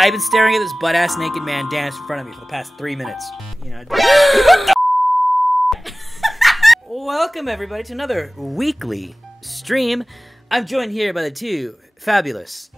I've been staring at this butt ass naked man dance in front of me for the past three minutes. You know. Welcome everybody to another weekly stream. I'm joined here by the two fabulous.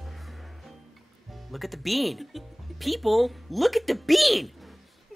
Look at the bean. People, look at the bean.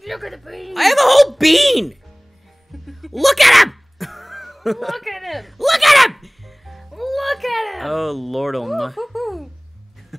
Look at the bean. I have a whole bean. Look at him. Look at him. Look at him. Look at him. Oh Lord oh Almighty.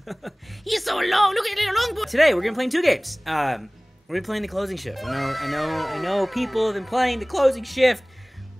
Woo-hoo-hoo. He's so long. Look at the long boy. Today we're gonna be playing two games. Um, we're gonna be playing the closing shift. I know, I know, I know. People have been playing the closing shift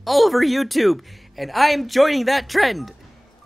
all over YouTube, and I am joining that trend.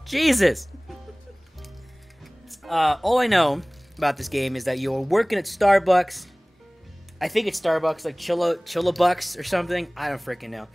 Jesus. Uh, all I know about this game is that you're working at Starbucks. I think it's Starbucks, like Chilla Chilla Bucks or something. I don't freaking know.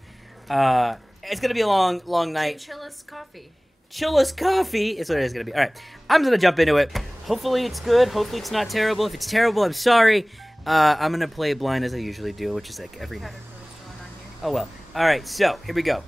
Uh, it's gonna be a long, long night. Chilla's coffee. Chilla's coffee is what it is gonna be. All right, I'm gonna jump into it. Hopefully it's good. Hopefully it's not terrible. If it's terrible, I'm sorry. Uh, I'm gonna play blind as I usually do, which is like every. Caterpillar's going on here. Oh well. All right, so here we go.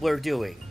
We're doing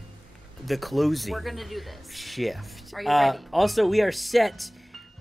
the closing We're gonna do this. shift. Are you Uh, ready? Also, we are set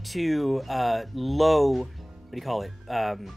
to uh, low. What do you call it? Um,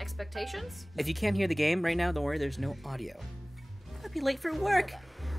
Expectations? if you can't hear the game right now, don't worry. There's no audio. I'll be late for work.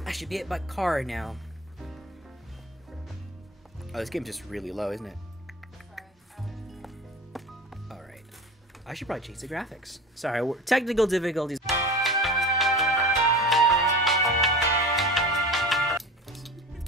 I should be at my car now. Oh, this game's just really low, isn't it? All right. I should probably change the graphics. Sorry, technical difficulties.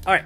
All right.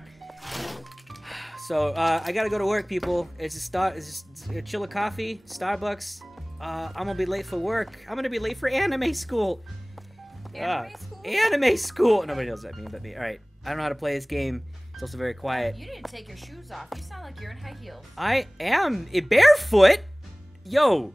So uh, I gotta go to work, people. It's a start. It's a chill of coffee, Starbucks. Uh, I'm gonna be late for work. I'm gonna be late for anime school. Anime Ah, school? Anime school. Nobody knows what that means but me. All right. I don't know how to play this game. It's also very quiet. You didn't take your shoes off. You sound like you're in high heels. I am a barefoot. Yo.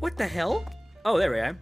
What the hell? Oh, there we are.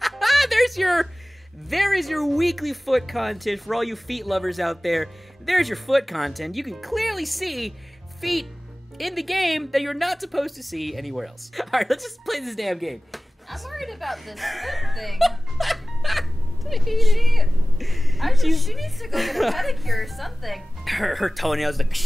There's your there is your weekly foot content for all you feet lovers out there. There's your foot content. You can clearly see feet in the game that you're not supposed to see anywhere else. All right, let's just play this damn game. I'm worried about this foot thing. She, I just, she needs to go get a pedicure or something. Her, her toenails like,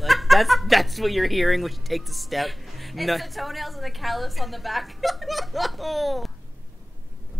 like that's that's what you're hearing when she takes a step. It's No- the toenails and the callus on the back. what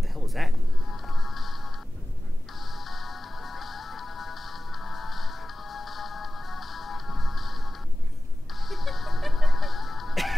the hell was that?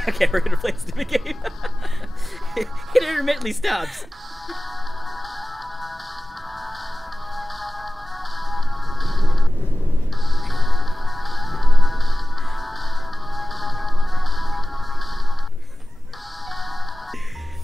okay, we're gonna play a stupid game. it intermittently stops.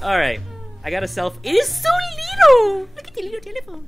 All right, I got a self. It is so little. Look at the little telephone.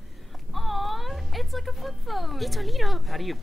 Aw, it's like a flip phone. It's so little. How do you?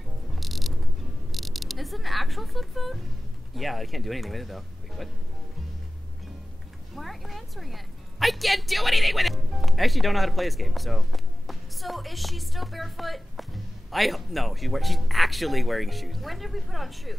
Is it an actual flip phone? Yeah, I can't do anything with it though. Wait, what? Why aren't you answering it? I can't do anything with it. I actually don't know how to play this game, so So is she still barefoot? I no. She's wear- she's actually wearing shoes. When did we put on shoes?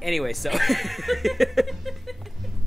Anyway, so.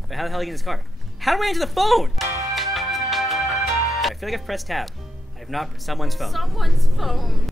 Wait, how the hell are you in this car? How do I answer the phone? I feel like I've pressed tab. I have not. Someone's phone. Someone's phone.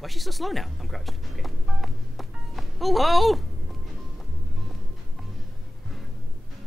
Why is she so slow now? I'm crouched. Okay. Hello.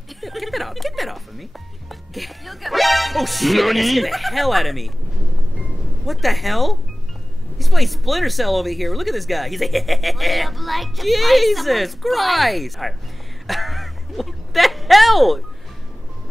Get get that off. Get that off of me. Get- You'll get. Oh shit! That scared the hell out of me. What the hell? He's playing Splinter Cell over here. Look at this guy. He's like, like Jesus Christ! All right. what the hell?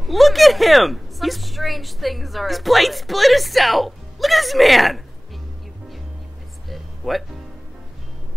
Look at him. Some He's strange things are. he's playing. Splinter Cell. Look at this man. You, you, you, you missed it. What?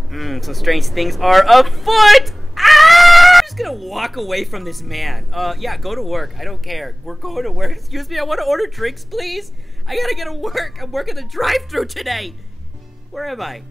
Mmm, some strange things are afoot! Ah! I'm just gonna walk away from this man. Uh, yeah, go to work. I don't care. We're going to work. Excuse me, I want to order drinks, please. I gotta get to work. I'm working the drive-through today. Where am I?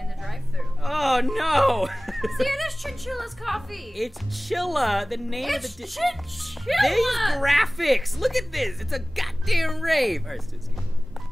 In the drive-through. Oh no! See, it is Chinchilla's coffee. it's Chilla, the name it's of the. Di- Chinchilla. These graphics! Look at this! It's a goddamn rave! Alright, let's do.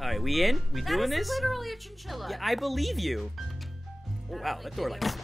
Alright, we in? We That doing is this? literally a chinchilla. Yeah, I believe you. Oh wow, that door you likes.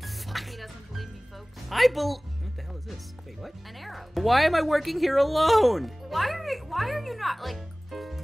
Fuck. He doesn't believe me, folks. I bel. What the hell is this? Wait, what? An arrow. Why am I working here alone? Why are you? Why are you not like,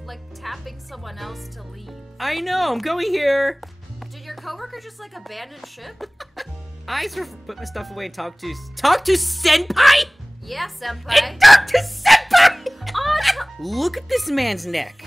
like tapping someone else to leave? I know, I'm going here. Coworker just like abandon ship? I sort of put my stuff away and talk to talk to Senpai. Yeah, And senpai. talk to Senpai. Oh, Look at this man's neck.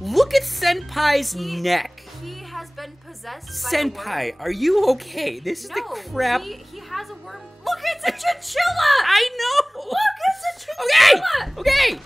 Look at Senpai's He- neck. he has been possessed by a worm. Senpai, are you okay? This is No, the crap. He, he has a worm. Look, it's a chinchilla. I know. Look, it's a chinchilla. Okay.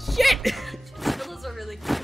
Okay. Shit. Chinchillas are really cute.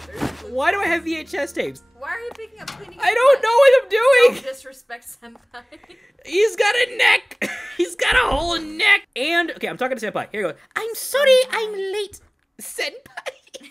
Why do I have VHS tapes? Why are you picking up cleaning? I don't know what I'm Don't doing. disrespect senpai. He's got a neck. He's got a whole neck. And okay, I'm talking to Senpai. Here you go. I'm sorry, I'm late. Senpai.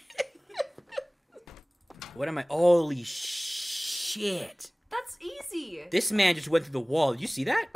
what am I? Holy shit. That's easy. This man just went through the wall. You see that?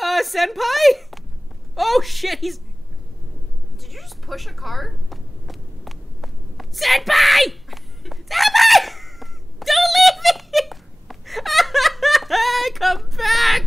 Uh, Senpai? Oh shit, he's. Did you just push a car? Senpai! Senpai! Don't leave me! Come back!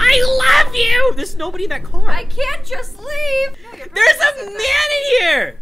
I love you! There's nobody in that car. I can't just leave. No, There's a man sit in here!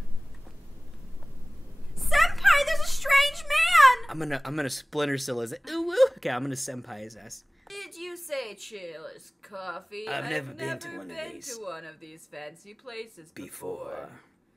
Senpai, there's a strange man. I'm gonna I'm gonna splinter cell his ooh, ooh. Okay, I'm gonna senpai his ass. Did you say Chili's coffee? I've never been to one of been these. to one of these fancy places Before.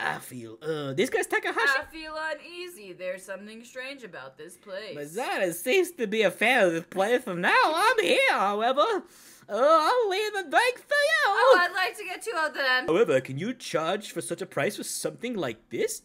I feel uh this guy's Takahashi. I feel uneasy. There's something strange about this place. Mazada seems to be a fan of this place from now. I'm here, however. Uh, I'll leave the bank for you. Oh, I'd like to get two of them. However, can you charge for such a price for something like this?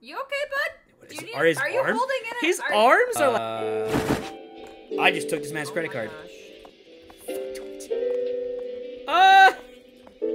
You okay, bud? You need- Are his are you arms? holding it? His Are- arms are like. I just took this man's Oh credit card. gosh.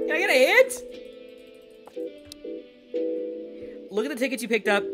Can I get a hint? Look at the tickets you picked up.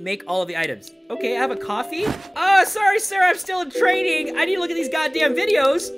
Make all of the items. Okay, I have a coffee. Oh, sorry, sir. I'm still in training. I need to look at these goddamn videos.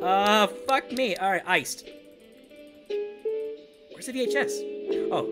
Uh, fuck me. All right, iced. Where's the VHS? Oh.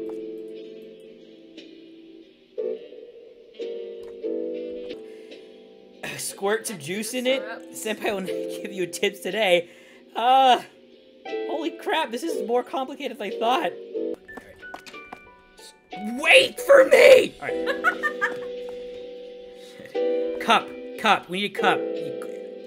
Squirt some juice in it. Senpai will give you tips today. Uh, holy crap, this is more complicated than I thought. Wait for me! Alright. cup, cup, we need a cup.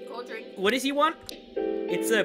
Cold drink. What does he want? It's a,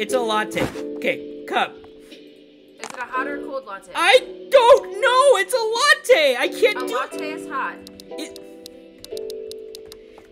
it's a latte. Okay, cup. Is it a hot or cold latte? I don't know, it's a latte! I can't a do latte is hot. it.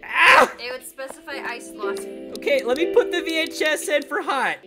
Ah! It would specify iced latte. Okay, let me put the VHS in for hot.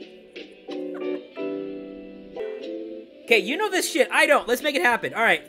Okay, you know this shit. I don't. Let's make it happen. All right.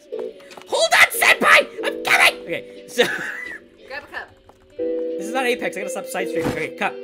Hold on, senpai. I'm coming. Okay, so Grab a cup. this is not Apex. I gotta stop side streaming. Okay, cup.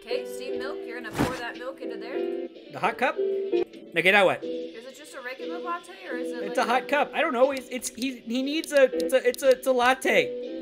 Okay, steamed milk. You're gonna pour that milk into there. The hot cup. Okay, now what? Is it just a regular latte or is it? It's like a hot cup. I don't know. It's, it's he he needs a it's a it's a it's a latte.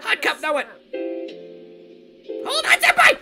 Hot cup, now what? Hold on, senpai.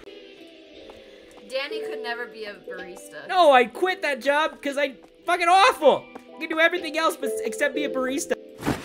Danny could never be a barista. No, I quit that job because I fucking awful. I can do everything else but except be a barista.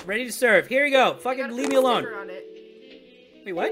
Ready to serve. Here you go. Fucking leave me alone. sticker on it. Wait, what?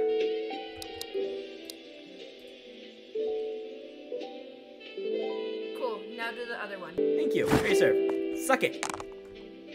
Cool. Now do the other one. Thank you. Ready to serve. Suck it.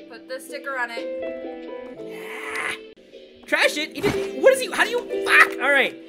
Put the sticker on it. Trash it. What is he? How do you? Fuck. All right.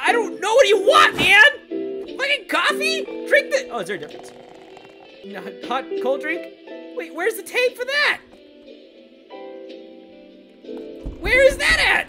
I don't know. What do you want, man? Fucking coffee? Drink the. Oh, is there a difference? Hot, cold drink? Wait, where's the tape for that? Where is that at?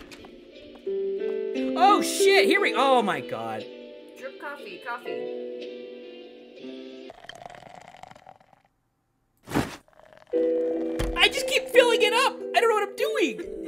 Oh shit! Here we. Oh my god. Drip coffee. Coffee. I just keep filling it up. I don't know what I'm doing.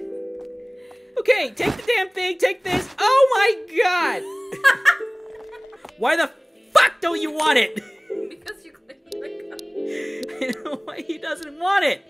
Okay, take the damn thing. Take this. Oh my god. Why the fuck don't you want it? because you cup. I know why he doesn't want it.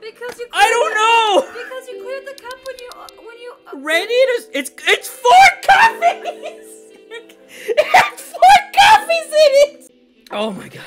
Because you. I don't the- know. Because you cleared the cup when you uh, when you. uh, Ready to? It's it's four coffees. it's four coffees in it. Oh my god!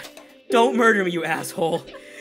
Don't murder me, you asshole!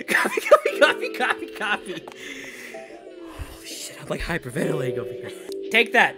Coffee, coffee, coffee, coffee, coffee. I'm like hyperventilating over here. Take that.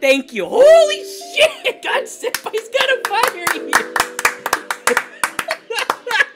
Thank you. Holy shit! God, Senpai's got a fire here.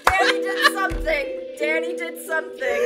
Danny did something. Danny did something.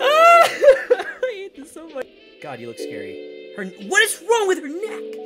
oh, I hate this so much. God, you look scary. Her. What is wrong with her neck?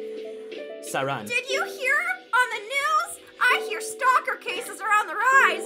Saran. Did you hear on the news? I hear stalker cases are on the rise.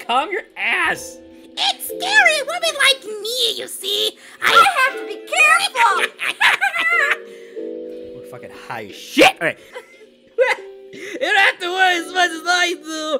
Calm your ass. It's scary women like me, you see. I have to be careful. We're fucking high as shit. All right. you don't have to worry as much as I do,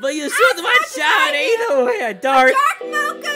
but you shoot As my shot either way. A dart. Dark mocha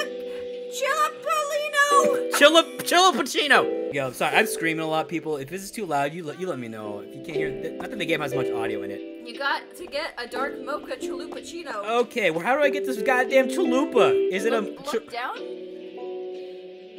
chilipolino. Chilla, chilla Pacino. Yo, I'm sorry. I'm screaming a lot, people. If this is too loud, you let, you let me know. If you can't hear, th- not that the game has much audio in it. You got to get a dark mocha chalupuccino. Okay, well, how do I get this goddamn chalupa? Is it a? look, ch- look down.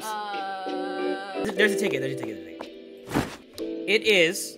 Uh, There's a ticket. There's a ticket. There's a ticket. It is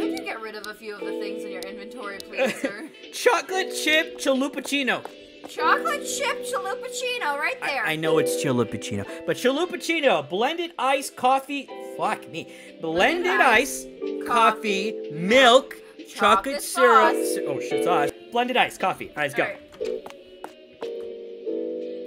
could you get rid of a few of the things in your inventory, please, sir? chocolate chip chalupuccino. Chocolate chip chalupuccino, right there. I know it's chalupuccino, but chalupuccino, blended ice, coffee. Fuck me. Blended Blended ice, ice, coffee, coffee, milk, chocolate, chocolate syrup. Oh shit, sauce. Blended ice, coffee. All right, let's go. Alright.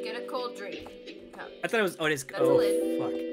Get a cold drink. Cup. I thought it was. Oh, it is. That's oh, fuck.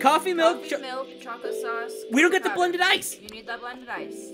Coffee, milk. Coffee, cho- milk, chocolate sauce. we don't get the blended ice, You need that blended ice.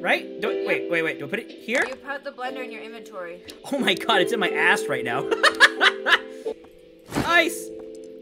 right? don't wait, wait, wait. Do I put it here? You put the blender in your inventory. Oh my god, it's in my ass right now. Ice.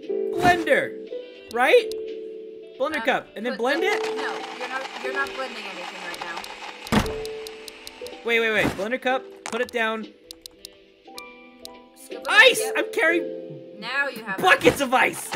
Blender. Right? Blender Um, cup. And then blend it? No, you're not. You're not blending anything right now. Wait, wait, wait. Blender cup. Put it down. Scoop it Ice! Yep. I'm carrying Now you have buckets of ice.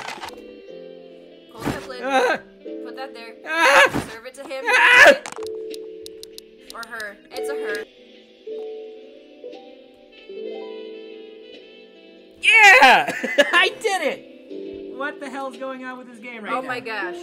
Ah, Put that there. ah, Serve it to him. Ah! Or her. It's a her. yeah! I did it! What the hell's going on with this game right oh now? Oh my gosh.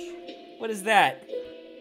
What is that?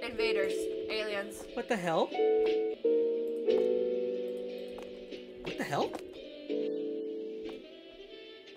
Invaders. Aliens. What the hell? What the hell?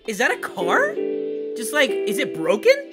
Is that a car? Just like, is it broken?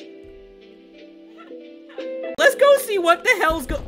Let's go see what the hell's go-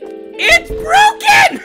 It's broken!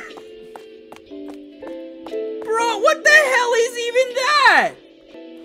Bro, what the hell is even that?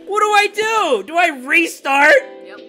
What do I do? Do I restart? Yep.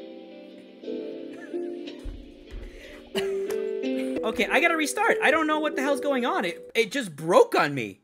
Okay, I gotta restart. I don't know what the hell's going on. It it just broke on me.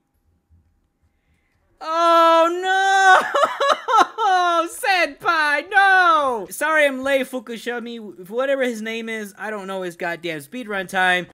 Oh no! Senpai, no! Sorry I'm late, Fukushimi. Whatever his name is, I don't know his goddamn speedrun time.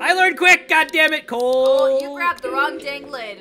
I learned quick, goddammit, Cole! Oh, you grabbed the wrong dang lid.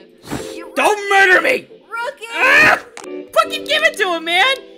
You Don't murder me! rookie! Ah! Fucking give it to him, man!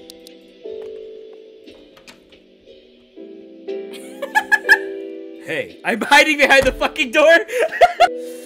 Hey, I'm hiding behind the fucking door.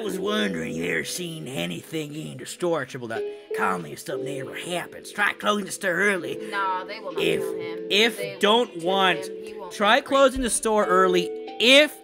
I was wondering you ever seen anything in the store, Triple Dot. Call me if something ever happens. Try closing the store early. Nah, they will not If kill him. if They don't want, him. Try closing the store early. If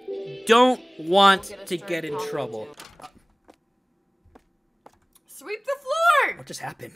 don't want get to get in trouble. to- Sweep the floor! What just happened?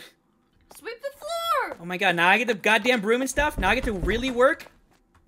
Sweep the floor! Oh my god, now I get the goddamn broom and stuff? Now I get to really work?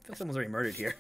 I feel someone's already murdered here.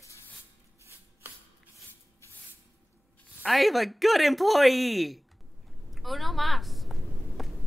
I'm a good employee! Uno mas.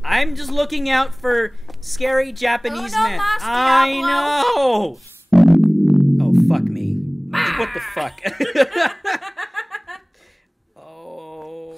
I'm just looking out for scary Japanese Uno men. mas, I know! Oh, fuck me. What the fuck? oh,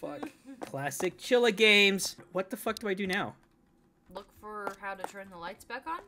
fuck. Classic Chilla games. What the fuck do I do now? Look for how to turn the lights back on.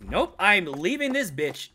Nope, I'm leaving this bitch.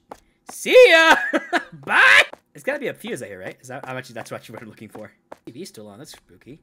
See ya! Bye! It's gotta be a fuse here, right? Is that I'm actually that's what you were looking for. TV's still on, that's spooky.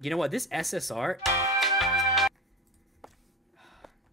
You know what, this SSR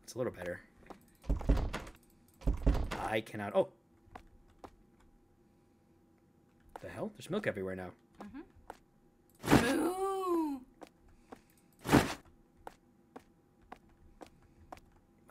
It's a little better. I cannot oh. The hell? There's milk everywhere now. Moo! What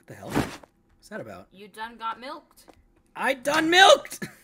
the hell? What's that about? You done got milked. I done milked!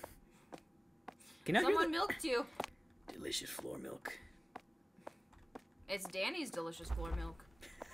Can I Someone milked you. delicious floor milk? It's Danny's delicious floor milk.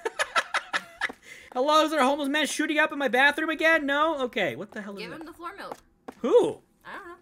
Hello, is there a homeless man shooting up in my bathroom again? No? Okay, what the hell is Give that? him the floor milk. Who? I don't know.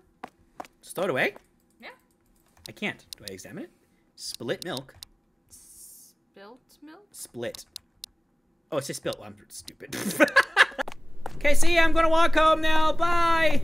Throw it away? Yeah. I can't. Do I examine it? Split milk. Spilt milk? Split. Oh, it's just spilt. I'm stupid. okay, see, I'm gonna walk home now. Bye.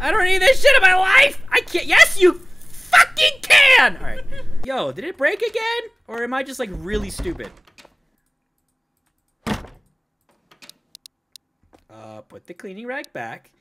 I don't need this shit in my life. I can't. Yes, you fucking can. All right. Yo, did it break again, or am I just like really stupid? Uh, put the cleaning rag back.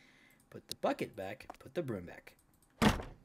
Put the bucket back. Put the broom back.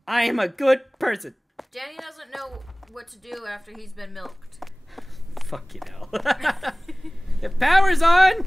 I am a good person. Danny doesn't know what to do after he's been milked. Fuck you know. the power's on.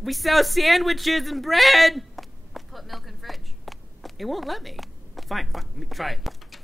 We sell sandwiches and bread. Put milk in fridge. It won't let me. Fine, fine. Let me try it.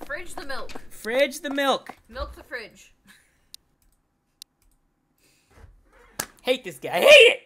Fridge the milk. Fridge the milk. Milk the fridge. Hate this guy. I hate it.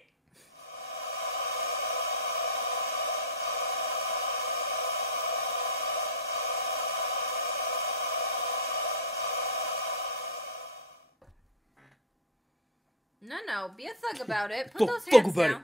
No, no, be a thug about it. Put Thug- those thug hands down. it.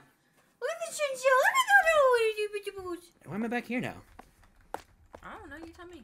Look at the chinchilla. Look at the Why am I back here now? I don't know. You tell me.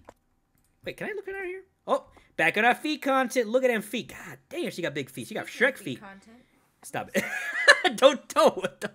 Wait, can I look at her here? Oh, back on our feet content. Look at them feet. God damn, she got big feet. She got Shrek feet. Content. Stop it. don't, don't, don't.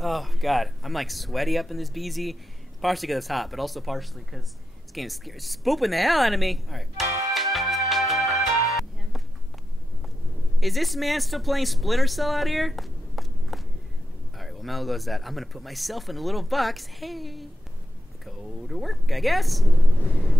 Oh, God. I'm like sweaty up in this BZ. Partially because it's hot, but also partially because this game is scary. It's spooping the hell out of me. All right. Is this man still playing Splinter Cell out here? Alright, well, Mel goes that. I'm gonna put myself in a little box. Hey. Go to work, I guess.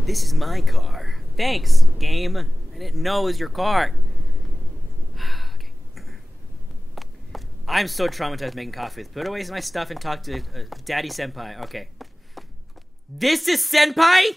This is my car. Thanks, game. I didn't know it was your car. okay. I'm so traumatized making coffee. Put away my stuff and talk to uh, Daddy Senpai. Okay. This is Senpai?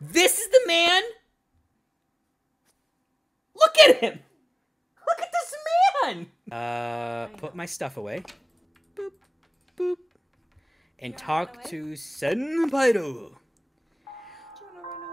This is the man? Look at him! Look at this man! Uh, put my stuff away. Boop, boop. And talk to Senpai.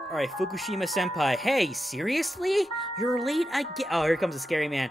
Alright, Fukushima Senpai. Hey, seriously? You're late again. Oh, here comes a scary man.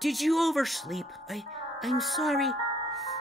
Did you oversleep? I, I'm sorry.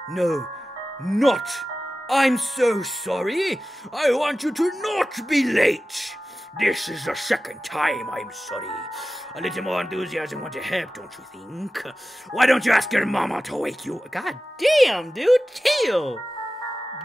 No, not. I'm so sorry. I want you to not be late. This is the second time I'm sorry. A little more enthusiasm won't help, don't you think? Why don't you ask your mama to wake you? God damn, dude, chill.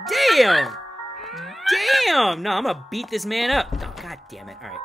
Damn. Damn! No, I'm gonna beat this man up. Oh, God damn it. Alright.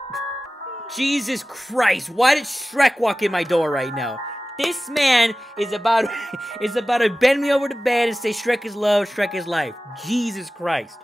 Jesus Christ, why did Shrek walk in my door right now? This man is about is about to bend me over to bed and say Shrek is love, Shrek is life. Jesus Christ.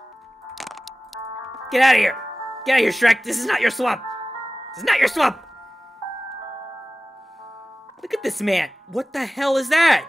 Get out of here! Get out of here, Shrek! This is not your swamp! This is not your swamp! Look at this man! What the hell is that?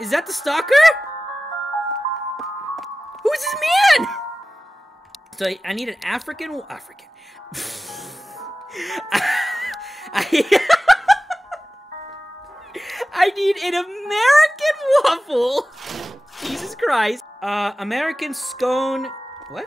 Is that the stalker? Who's this man? So I, need an African African. I, I need an American waffle. Jesus Christ. Uh, American scone. What?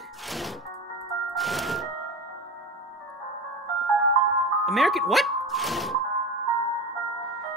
American what?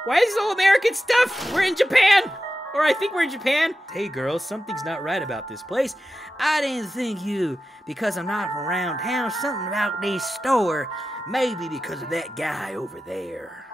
Why is this all American stuff? We're in Japan! Or I think we're in Japan. Hey girls, something's not right about this place. I didn't think you, because I'm not from around town, something about this store. Maybe because of that guy over there.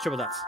Triple dots.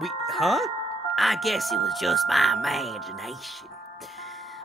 We, huh? I guess it was just my imagination.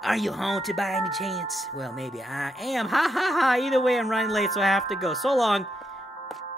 Are you haunted by any chance? Well, maybe I am. Ha ha ha. Either way, I'm running late, so I have to go. So long.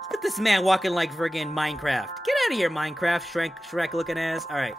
Look at this man walking like friggin' Minecraft. Get out of here, Minecraft, Shrek, Shrek looking ass. Alright.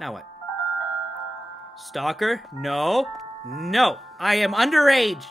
Now what? Stalker? No. No. I am underage.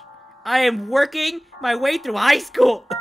I am working my way through high school.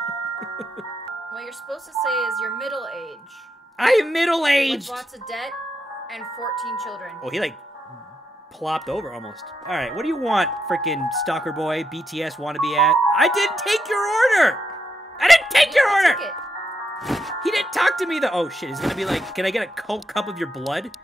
What you're supposed to say is you're middle age, I am middle with aged. lots of debt and 14 children. Oh, he like plopped over almost. Alright, what do you want, freaking stalker boy, BTS wannabe at? I didn't take your order! I didn't take your Yeah, order! He didn't talk to me though. Oh shit, he's gonna be like, can I get a whole cup of your blood?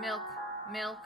Milk, milk.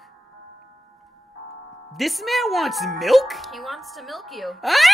This man wants milk? He wants to milk you. Ah!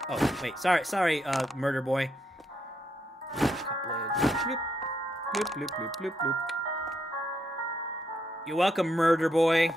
oh, wait, sorry, sorry, uh, murder boy. Bloop, bloop, bloop, bloop, bloop, bloop. You're welcome, murder boy.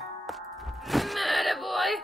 Murder boy.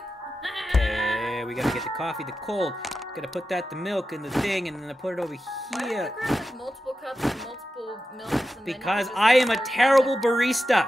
Okay, we gotta get the coffee, the cold. Gotta put that, the milk, in the thing, and then I put it over Why do you here. grab like multiple cups and multiple milks? And Because I am a pour it down terrible it? barista.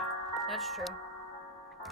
That's true.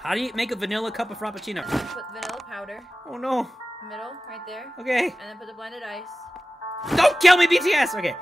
How do you make a vanilla cup of frappuccino? Put vanilla powder, Oh no. middle, right there, Okay. and then put the blended ice. Don't kill me, BTS! Okay.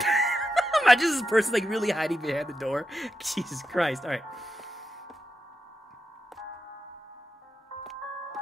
Imagine this person like really hiding behind the door. Jesus Christ. Alright.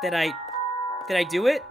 Did I did I do it?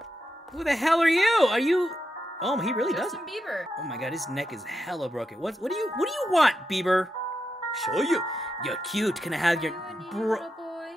Who the hell are you? Are you Oh he really does Justin Bieber. Oh my god, his neck is hella broken. What what do you what do you want, Bieber? Show you. You're cute. Can I have your Are you a needy bro little boy?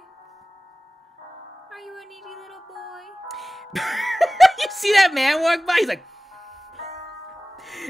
Are you a needy little boy? you see that man walk by? He's like,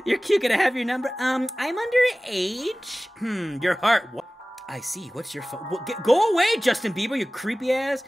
"You're cute. Can I have your number?" Um, I'm underage. Hmm, your heart. What? I see. What's your phone? What, get, go away, Justin Bieber. You creepy ass.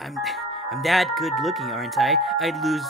I'm, I'm that good looking, aren't I? I'd lose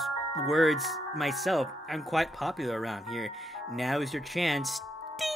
words myself. I'm quite popular around here. Now is your chance. Ding.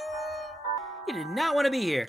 You did not want to be here.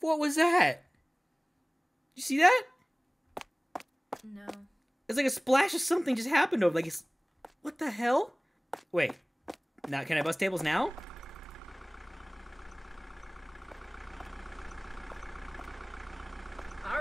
What was that? You see that? No. It's like a splash of something just happened over. Like it's, what the hell? Wait, now can I bust tables now?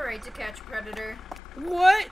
To catch a predator. What?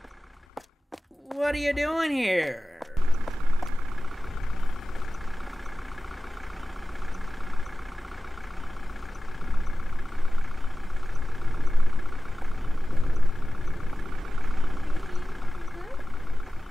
What are you doing here?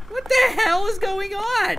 What the hell is going on?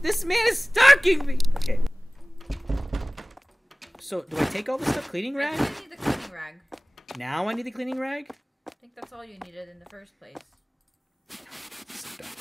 This man is stalking me. Okay. So, do I take all the stuff cleaning rag? you need the cleaning rag. Now I need the cleaning rag? I think that's all you needed in the first place.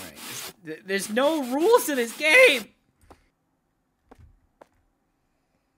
Right. There's no rules to this game.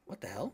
What the hell?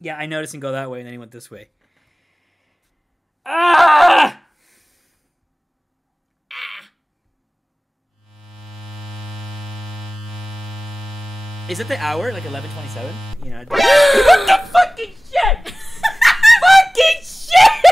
Yeah, I noticed and go that way, and then he went this way. Is it the hour? Like eleven twenty-seven? You know. what the fucking shit? fucking shit!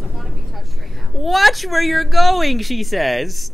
I want to be touched right now. Watch where you're going, she says.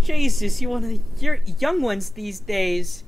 Jesus, you one of the you're young ones these days.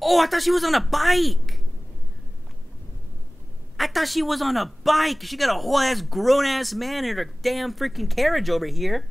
Oh, I thought she was on a bike. Thought she was on a bike. She got a whole ass grown ass man in her damn freaking carriage over here.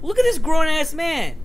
Look at this grown ass man.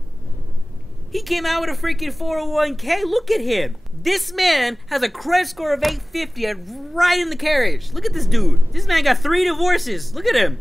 He came out with a freaking 401k. Look at him. This man has a credit score of 850 and right in the carriage. Look at this dude. This man got three divorces. Look at him.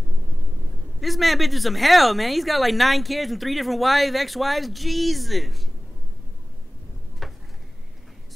This man been through some hell, man. He's got like nine kids and three different wives, ex-wives. Jesus.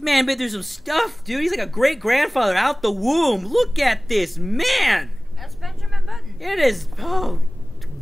Man been through some stuff, dude. He's like a great grandfather out the womb. Look at this man. That's Benjamin Button. It is oh,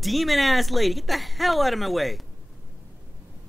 demon ass lady. Get the hell out of my way.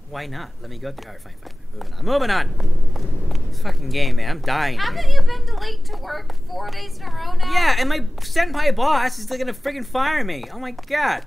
Why not? Let me go through. All right, fine, fine. Moving on. Moving on. This fucking game, man. I'm dying. Haven't you been late to work four days in a row now? Yeah, and my senpai boss is like gonna friggin' fire me. Oh my god.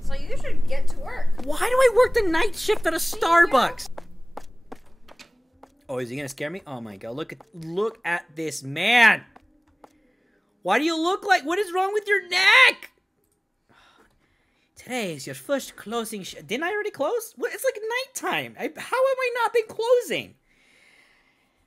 So you should get to work. Why do I work the night shift at a Starbucks? Oh, is he gonna scare me? Oh my god! Look at look at this man. Why do you look like? What is wrong with your neck? Today is your first closing. Didn't I already close? What? It's like nighttime. I, how have I not been closing?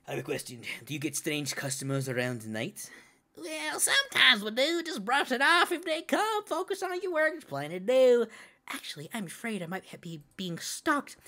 I have a question. Do you get strange customers around night? Well, sometimes we do. Just brush it off if they come. Focus on your work. It's plenty to do. Actually, I'm afraid I might be being stalked.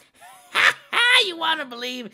Ha ha! You want to believe?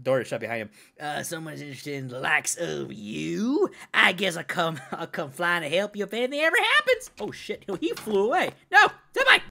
Door is shut behind him. Uh, someone's interested in the likes of you. I guess I'll come. I'll come flying to help you if anything ever happens. Oh shit! He flew away. No, somebody.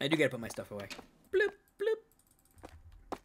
I do gotta put my stuff away. Bloop bloop.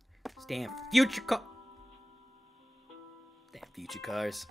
Damn future car. Damn future cars.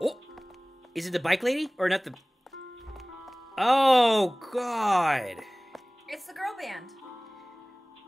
Oh, is it the bike lady or not the? Oh God. It's the girl band.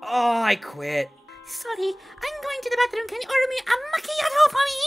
Oh, I quit. Sorry, I'm going to the bathroom. Can you order me a macchiato for me?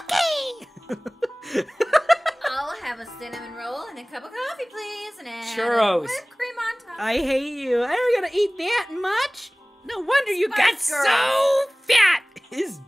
Okay. I'll have a cinnamon roll and a cup of coffee, please, and add Churros. whipped cream on top. I hate you. I never gonna eat that much. No wonder you got Spice Girls. so fat. His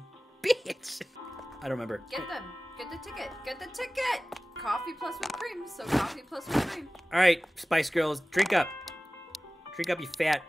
bitch. I don't remember. Get them. Get the ticket. Get the ticket. Coffee plus whipped cream. So coffee plus whipped cream. All right, Spice Girls, drink up. Drink up, you fat,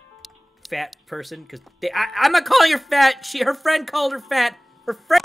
fat person. Cause they, I, I'm not calling her fat. She, her friend called her fat. Her friend.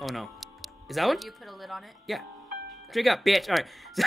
Oh no, is that one? You put a lid on it. Yeah. Drink up, bitch. All right.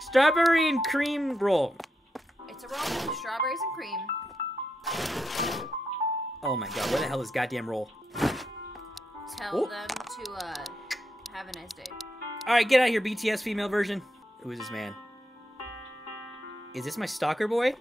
Strawberry and cream roll. It's a roll with strawberries and cream. Oh my god, where the hell is goddamn roll? Tell Oh. them to uh have a nice day. All right, get out of here, BTS female version. Who is this man? Is this my stalker boy?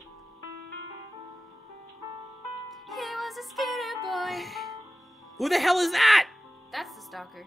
Who the hell is that? That's the stalker.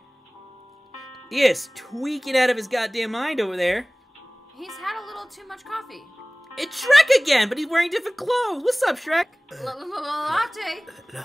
He is tweaking out of his goddamn mind over there. He's had a little too much coffee. It's Shrek again, but he's wearing different clothes. What's up, Shrek? La- la- la- la- Latte. La,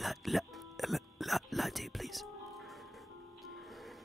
la, la, la, la, latte, please.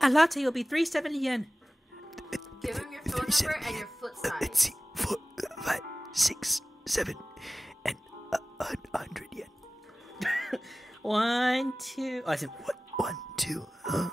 A latte will be 370 yen. Give him your phone number and your foot Uh, let's size. see. Four, five, six, seven, and a a hundred yen. One, two. Oh, I said, What? One, two, huh?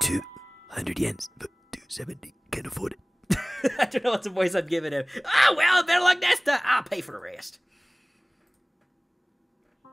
Two hundred yens, but two seventy. can't afford it. I don't know what the voice I'm giving him. Oh, well, better luck next time. I'll pay for the rest.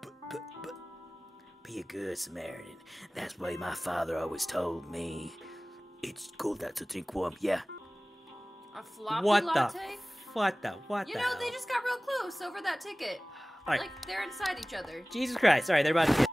But, but, but, be a good Samaritan. That's why my father always told me. It's cool that to drink warm, yeah. A floppy What latte. the? What the? What you the? know, hell? they just got real close over that ticket. All right. Like they're inside each other. Jesus Christ. All right, they're about to.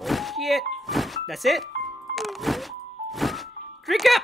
Oh, shit. That's it? Drink up!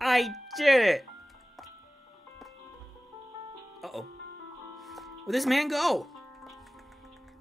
I did it! Uh oh. Where'd this man go?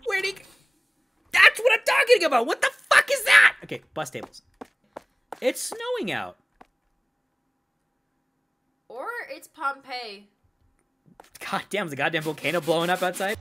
Where'd he. That's what I'm talking about! What the fuck is that? Okay, bus tables. It's snowing out. Or it's Pompeii. God damn, is the goddamn volcano blowing up outside?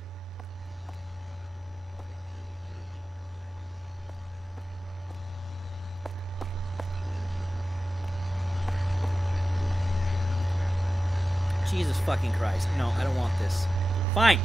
Jesus fucking Christ. No, I don't want this. Fine.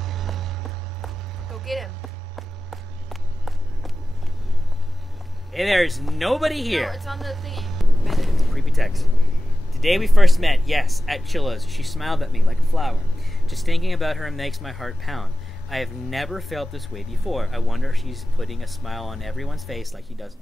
Go get him. Hey, there's nobody here. No, it's on the thingy. Creepy text. Day we first met, yes, at Chilla's, she smiled at me like a flower. Just thinking about her makes my heart pound. I have never felt this way before. I wonder if she's putting a smile on everyone's face like he does.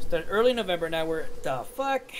Started early November, now we're the fuck.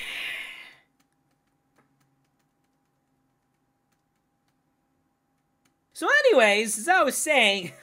So, anyways, as I was saying.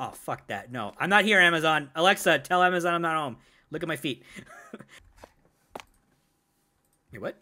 Oh, fuck that. No, I'm not here, Amazon. Alexa, tell Amazon I'm not home. Look at my feet. Wait, what?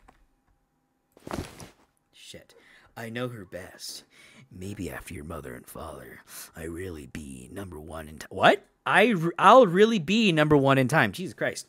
Shit. I know her best. Maybe after your mother and father, I really be number one in. T- What? I, I'll really be number one in time. Jesus Christ.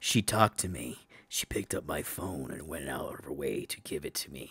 She talked to me. She picked up my phone and went out of her way to give it to me.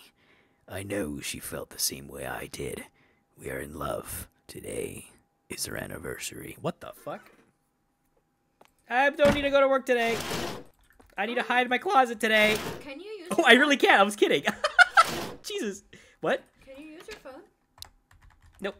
I know she felt the same way I did. We are in love. Today is her anniversary. What the fuck? I don't need to go to work today. I need to oh. hide in my closet today. Can you use? Oh, I really can't. I was kidding. Jesus. What? Can you use your phone? Nope.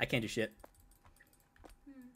I can't do shit. Hmm.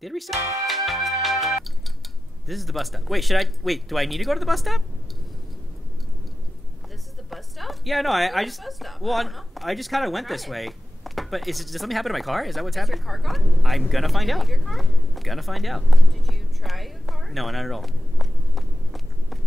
Did it restart? This is the bus stop. Wait, should I? Wait, do I need to go to the bus stop? This is the bus stop. Yeah, no, I, I just. stop? Well, I I, don't know. I just kind of went Try this it. way. But is it, did something happen to my car? Is that what's Is your happening? car gone? I'm gonna find out. your car? Gonna find out. Did you try a car? No, not at all.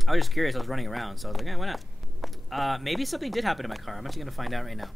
I was just curious. I was running around, so I was like, eh, why not? Uh, maybe something did happen to my car. I'm actually gonna find out right now.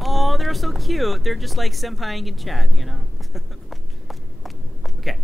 Oh, they're so cute. They're just like senpaiing in chat, you know. okay.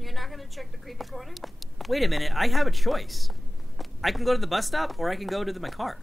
You're not gonna check the creepy corner? Wait a minute. I have a choice. I can go to the bus stop, or I can go to the, my car.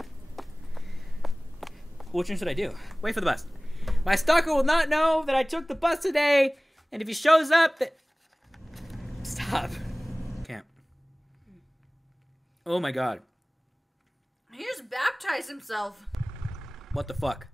Which one should I do? Wait for the bus. My stalker will not know that I took the bus today, and if he shows up, that. Stop. Can't. Oh my god. He just baptized himself. What the fuck?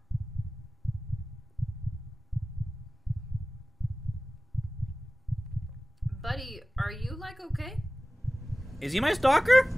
Buddy, are you like okay? Is he my stalker?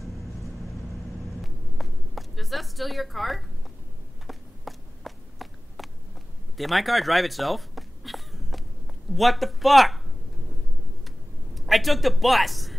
Is that still your car? Did my car drive itself? what the fuck? I took the bus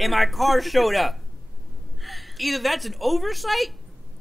and my car showed up. Either that's an oversight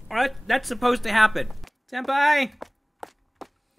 or that's supposed to happen. Senpai!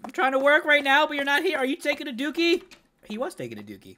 I'm trying to work right now, but you're not here. Are you taking a dookie? He was taking a dookie.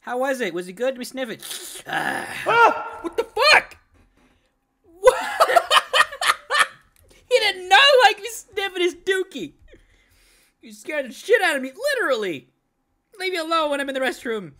How was it? Was it good? Let me sniff it. Ah, what the fuck? What? he didn't know like me sniffing his dookie. You scared the shit out of me, literally. Leave me alone when I'm in the restroom.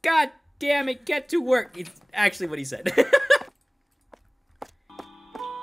God damn it, get to work. It's actually what he said.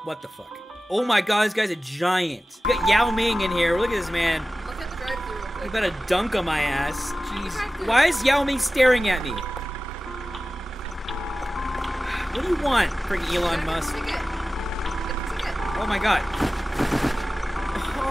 what the fuck? Oh my god, this guy's a giant. We got Yao Ming in here. Look at this man. Look at the drive-through You quick. better dunk on my ass. Jeez. Why is Yao Ming staring at me? What do you want, freaking Elon Musk? Ticket. Get the ticket. Oh my god.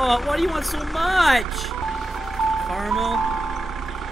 Oh, why do you want so much? Caramel.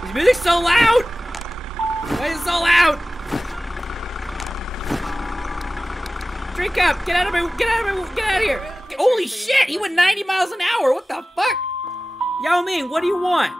This music's so loud! Why is it so loud? Drink up! Get out of my get out of my get out of here! Holy shit! He went 90 miles an hour! What the fuck? Yao Ming, what do you want?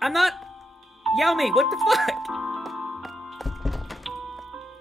I'm not Yao Ming, what the fuck?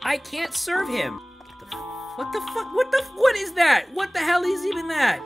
I can't serve him. What the fuck? What the? What is that? What the hell is even that?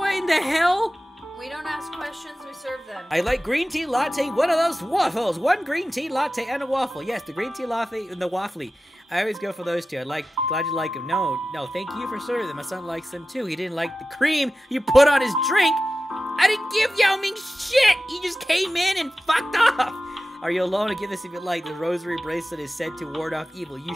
What in the hell? We don't ask questions, we serve them. I like green tea latte. One of those waffles. One green tea latte and a waffle. Yes, the green tea latte and the waffly. I always go for those two. I like. Glad you like them. No, no. Thank you for serving them. My son likes them too. He didn't like the cream you put on his drink. I didn't give Yao Ming shit. He just came in and fucked off. Are you alone? Give this if you like. The rosary bracelet is said to ward off evil. You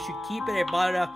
should keep it. I bought it off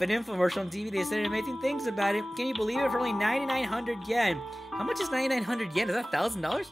an infomercial on TV. They said amazing things about it. Can you believe it? For only 9,900 yen. How much is 9,900 yen? Is that thousand dollars?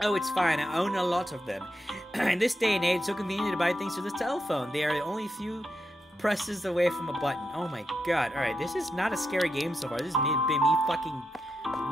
Oh, it's fine. I own a lot of them. In this day and age, it's so convenient to buy things through this telephone. They are the only few presses away from a button. Oh my god. Alright, this is not a scary game so far. This has been me fucking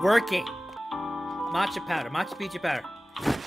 working. Matcha powder. Matcha peach powder.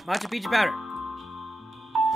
Matcha peach powder.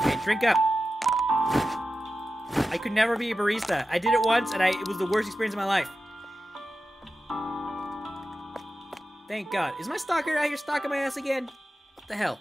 Okay, drink up. I could never be a barista. I did it once, and I it was the worst experience of my life. Thank God. Is my stalker out here stalking my ass again? What the hell?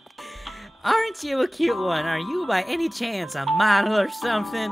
Aren't you a cute one? Are you by any chance a model or something?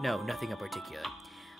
No, nothing in particular.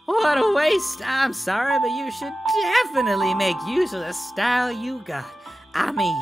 What a waste. I'm sorry, but you should definitely make use of the style you got. I mean,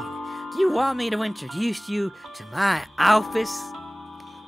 do you want me to introduce you to my office?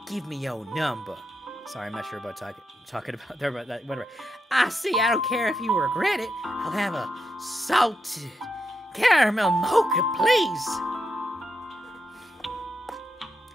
Give me your number. Sorry, I'm not sure about talking talking about there about that. Whatever. I see. I don't care if you regret it. I'll have a salted caramel mocha, please.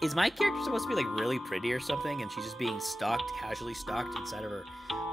Is my character supposed to be like really pretty or something, and she's just being stalked, casually stalked inside of her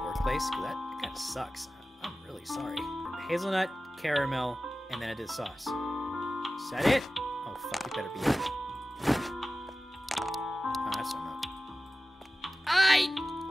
workplace? that kind of sucks. I'm really sorry. Hazelnut, caramel, and then I did sauce. Is that it? Oh fuck! It better be it.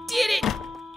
Did it!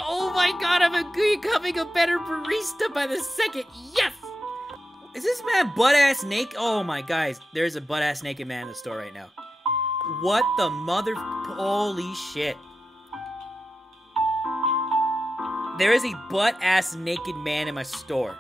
Oh my god, I'm becoming a better barista by the second. Yes! Is this man butt ass naked? Oh my guys, there's a butt ass naked man in the store right now. What the mother? Holy shit! There is a butt ass naked man in my store.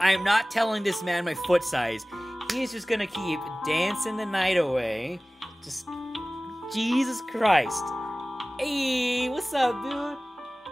I am not telling this man my foot size. He is just gonna keep dancing the night away. Just Jesus Christ. Hey, what's up, dude?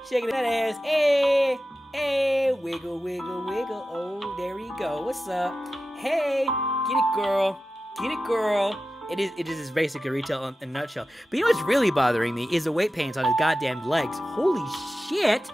Shaking that ass. Hey, hey, wiggle, wiggle, wiggle. Oh, there we go. What's up? Hey, get it, girl. Get it, girl. It is it is his basic retail in a nutshell. But you know what's really bothering me is the weight pains on his goddamn legs. Holy shit!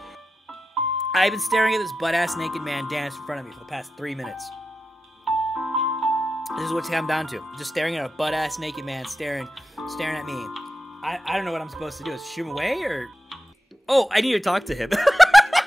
I've been staring at this butt ass naked man dance in front of me for the past three minutes. This is what what's come down to. Just staring at a butt ass naked man staring staring at me. I, I don't know what I'm supposed to do. Is shoo him away or Oh, I need to talk to him.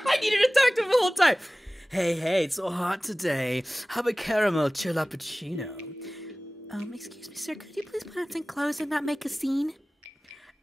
I needed to talk to him the whole time. Hey, hey, it's so hot today. How about caramel chilappuccino? Um, excuse me, sir. Could you please put on some clothes and not make a scene?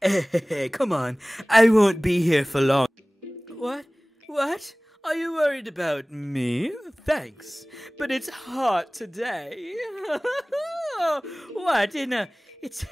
Hey, come on. I won't be here for long. What? What? Are you worried about me? Thanks. But it's hot today. what, in a. It's.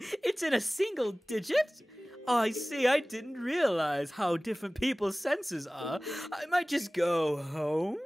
It's in a single digit? I see, I didn't realize how different people's senses are. I might just go home.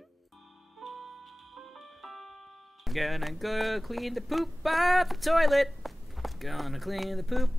Gonna go clean the poop off the toilet. Gonna clean the poop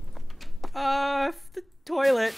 off the toilet.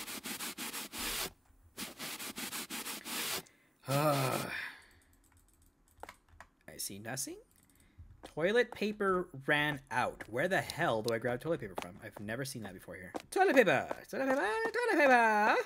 Ah. I see nothing. Toilet paper ran out. Where the hell do I grab toilet paper from? I've never seen that before here. Toilet paper! Toilet paper! Toilet paper!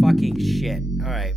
Fucking shit. Alright.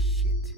Shit.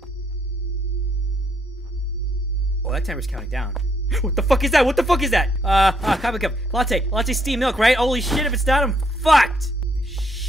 Oh, that timer's counting down. What the fuck is that? What the fuck is that? Uh, uh, coffee cup. Latte. Latte steam milk, right? Holy shit, if it's not, I'm fucked!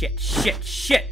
Shit, shit, shit.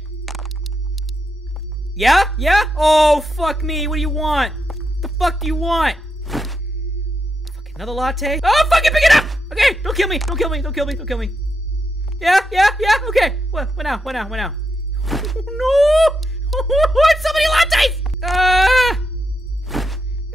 Yeah? Yeah? Oh, fuck me. What do you want? The fuck do you want? Fucking another latte? Oh, fucking pick it up! Okay, don't kill me. Don't kill me. Don't kill me. Don't kill me. Yeah, yeah, yeah. Okay. What? What now? What now? What now? no! What? So many lattes! Ah!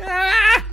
Ah!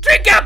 Drink up!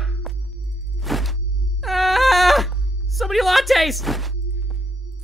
Ah! So many lattes!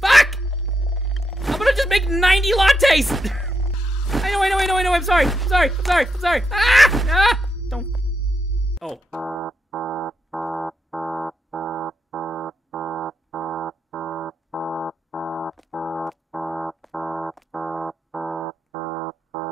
Fuck! I'm gonna just make 90 lattes! I know, I know, I know, I know, I'm sorry, sorry, sorry, sorry. Ah! Ah! Don't. Oh.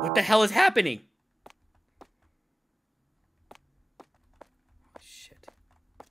What the hell is happening? Oh, shit. Oh,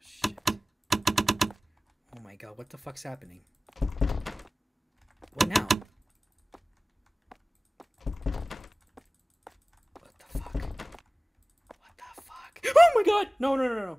shit. Oh my god, what the fuck's happening? What now? What the fuck? What the fuck? Oh my god! No, no, no, no.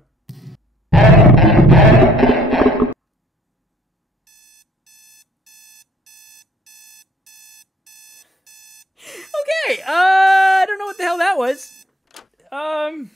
Okay, uh, I don't know what the hell that was. Um.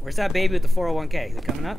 Where's that baby with the 401k? Is it coming up?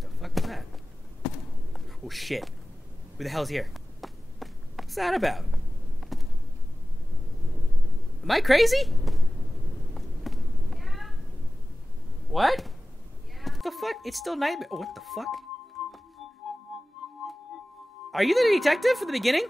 The fuck was that? Oh shit. Who the hell's here? What's that about? Am I crazy? What? The fuck? It's still nightmare. Oh, what the fuck? Are you the detective from the beginning?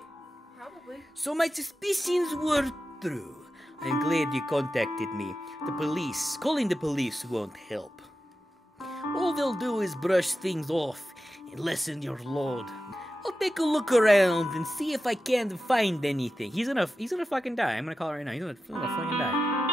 Probably. So my suspicions were true. I'm glad you contacted me. The police, calling the police won't help. All they'll do is brush things off and lessen your load. I'll take a look around and see if I can find anything. He's gonna, he's gonna fucking die. I'm gonna call it right now. He's gonna, he's gonna fucking die.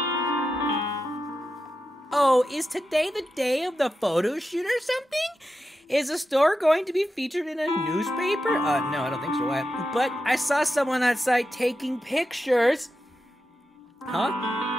Oh, is today the day of the photo shoot or something? Is the store going to be featured in a newspaper? Uh, no, I don't think so. I, but I saw someone outside taking pictures. Huh?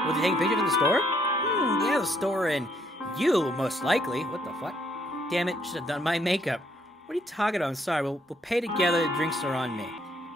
Was he taking pictures in the store? Hmm, yeah, the store and you, most likely. What the fuck? Damn it, should have done my makeup. What are you talking about? I'm sorry, we'll, we'll pay together, the drinks are on me.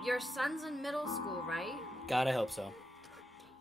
Your son's in middle school, right? Gotta hope so.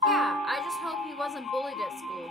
Yeah, I just hope he wasn't bullied at school.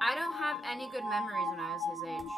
I don't have any good memories when I was his age.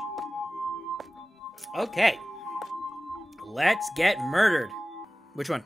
Okay. Let's get murdered. Which one?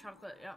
Chocolate, yeah.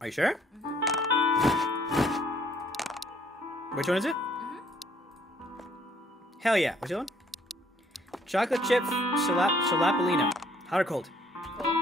Are you sure? Mm-hmm. Which one is it? Mm-hmm. Hell yeah. Which one? Chocolate chip shalap shalapolino. Hot or cold? Cool.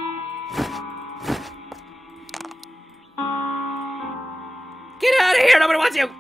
Get out of here! Nobody wants you!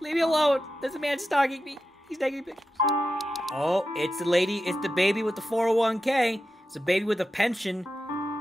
Leave me alone. There's a man stalking me. He's taking pictures. Oh, it's the lady. It's the baby with the 401k. It's a baby with a pension.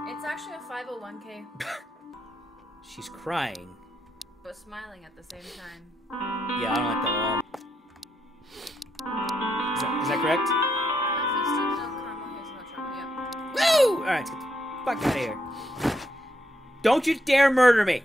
It's actually a 501k, She's crying. but smiling at the same time. Yeah, I don't like that at all. Is that, is that correct? Coffee, steamed milk, caramel, hazelnut chocolate, yeah. Woo! Alright, let's get the fuck out of here. Don't you dare murder me!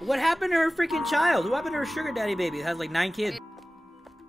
What happened to her freaking child? What happened to her sugar daddy baby that has like nine kids?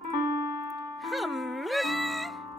Hmm.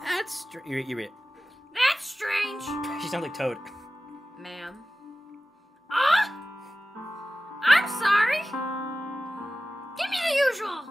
That's str- you're, you're it. She sounds like Toad. Ma'am. Ah! I'm sorry! Give me the usual!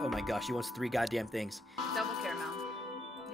Oh my gosh, she wants three goddamn things. Double caramel.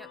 Yep.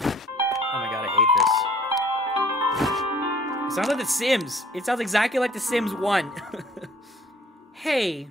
Oh my god, I hate this. It sounds like The Sims. It sounds exactly like The Sims 1. hey,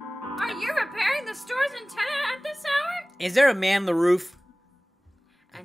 Are you repairing the store's antenna at this hour? is there a man on the roof?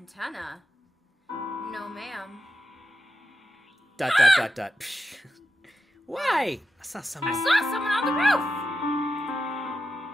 Antenna? No, ma'am. Dot dot dot dot. Why? I saw someone. I saw someone on the roof!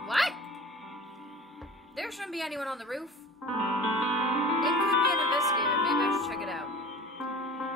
What? There shouldn't be anyone on the roof. It could be an investigator. Maybe I should check it out.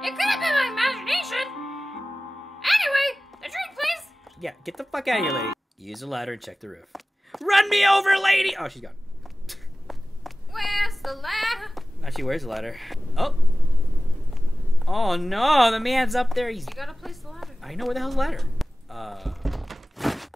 It could have been my imagination! Anyway, the drink, please! Yeah, get the fuck out of here, lady. Use a ladder and check the roof. Run me over, lady! Oh, she's gone. Where's the ladder? Now where's the ladder. Oh. Oh no, the man's up there. He's. You gotta place the ladder. I know where the hell's the ladder. Uh.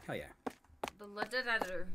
Hell yeah. The ladder.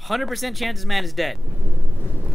100% chance this man is dead.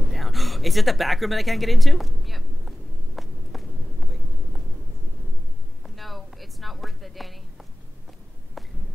Down. Is it the back room that I can't get into? Yep. Wait. No, it's not worth it, Danny.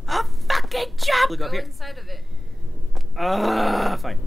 A fucking job! Look Go up here. inside of it. Ah, fine.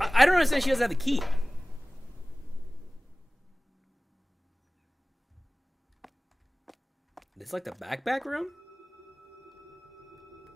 I, I don't understand. She doesn't have the key. This like the back back room.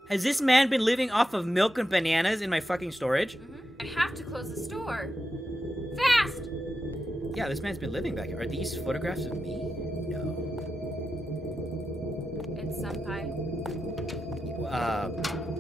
Has this man been living off of milk and bananas in my fucking storage? hmm I have to close the store. Fast! Yeah, this man's been living back here. Are these photographs of me? No. It's Senpai. Uh,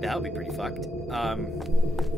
that would be pretty fucked. Um,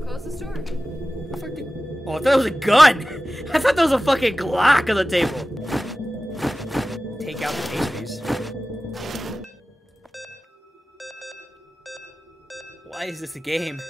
Close the store. the fuck did... Oh, I thought it was a gun! I thought that was a fucking Glock on the table! Take out the Why is this a game?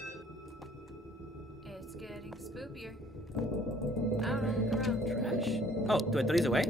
It's getting spoopier. I don't know, look around. Trash? Oh, do I throw these away?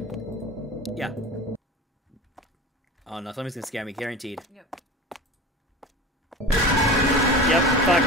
Yeah. Oh no, somebody's gonna scare me, guaranteed. Yep. Yep, fuck.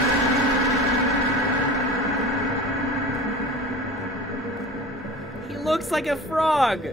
He looks like a frog.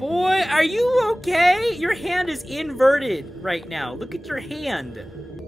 Boy, are you okay? Your hand is inverted right now. Look at your hand.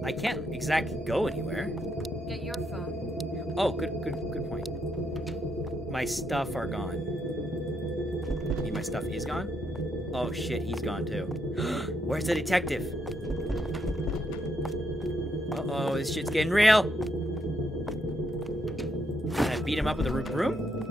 I can't exactly go anywhere. Get your phone. Oh, good, good, good point. My stuff are gone. You mean my stuff is gone? Oh shit, he's gone too. Where's the detective? Uh oh, this shit's getting real. Can I beat him up with a root broom?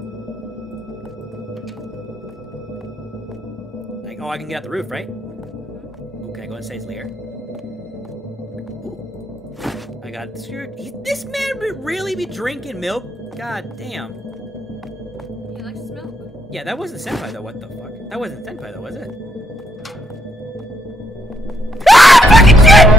Oh, I can get out the roof, right? Ooh, can I go inside his lair? Ooh. I got screwed. He, this man would really be drinking milk? God damn. He likes milk. Yeah, that wasn't senpai though. What the fuck? That wasn't senpai though, was it? Ah! Fucking shit!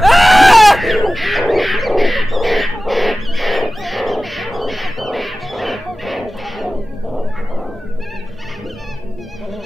Ah!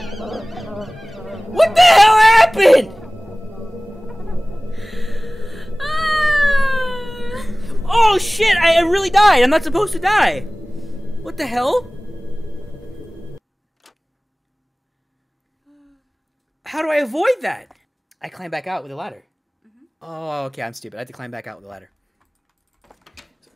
What the hell happened? Ah! Oh shit! I, really died. I'm not supposed to die. What the hell? How do I avoid that? I climb back out with a ladder. Oh, okay. I'm stupid. I have to climb back out with a ladder.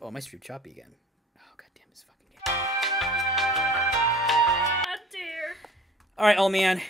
Oh, my stream choppy again. Oh, goddamn this fucking game. Ah, dear. All right, old man.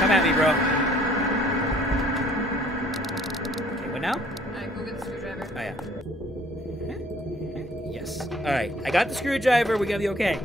Come at me, bro. Okay, what now? Alright, go get the screwdriver. Oh yeah. Yes. All right. I got the screwdriver. We're gonna be okay.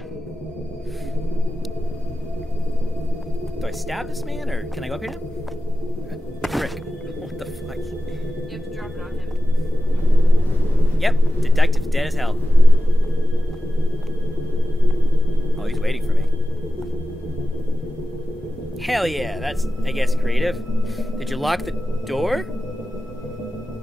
Do I stab this man, or can I go up here now? Frick. What the fuck? You have to drop it on him. Yep. Detective's dead as hell. Oh, he's waiting for me. Hell yeah. That's, I guess, creative. Did you lock the door?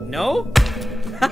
No?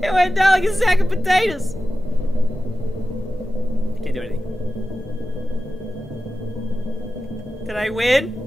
it went down like a sack of potatoes. I can't do anything. Did I win?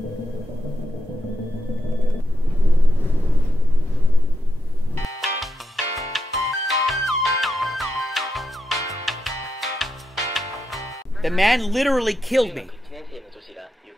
The man literally killed me.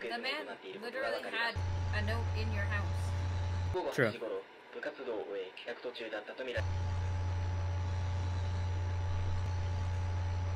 The man literally had a note in your house. True.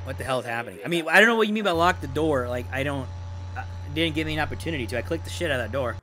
What the hell is happening? I mean, I don't know what you mean by lock the door. Like, I don't... Uh, didn't give me an opportunity to. I clicked the shit out of that door.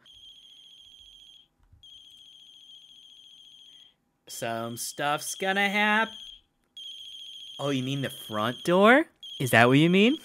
Some stuff's gonna happen. Oh, you mean the front door? Is that what you mean?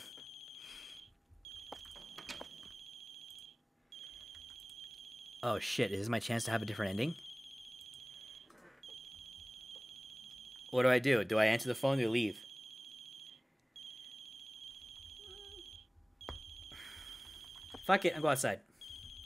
Oh shit, is this my chance to have a different ending? What do I do? Do I answer the phone or leave? Fuck it, I'll go outside.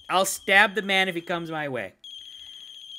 I'll stab the man if he comes my way.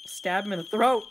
Stab him in the throat.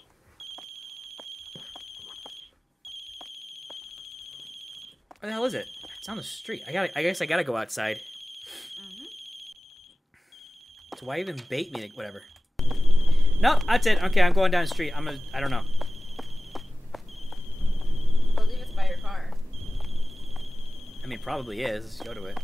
Where the hell is it? It's on the street. I gotta. I guess I gotta go outside. So why even bait me? Like, whatever. No, that's it. Okay, I'm going down the street. I'm gonna. I don't know. I believe it's by your car. I mean, it probably is. Let's go to it.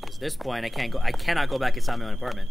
Because at this point, I can't go. I cannot go back inside my own apartment.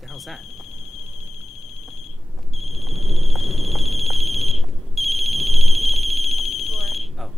The hell's that? Floor. Oh.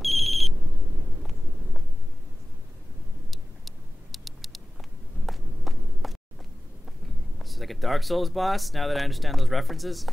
This is like a Dark Souls boss, now that I understand those references.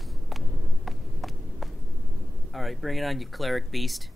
Alright, bring it on, you cleric beast.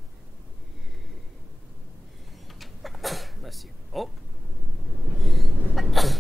Bless you. Oh.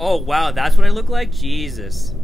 Oh, wow, that's what I look like? Jesus.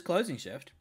Closing shift.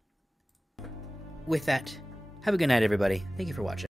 With that, have a good night, everybody. Thank you for watching.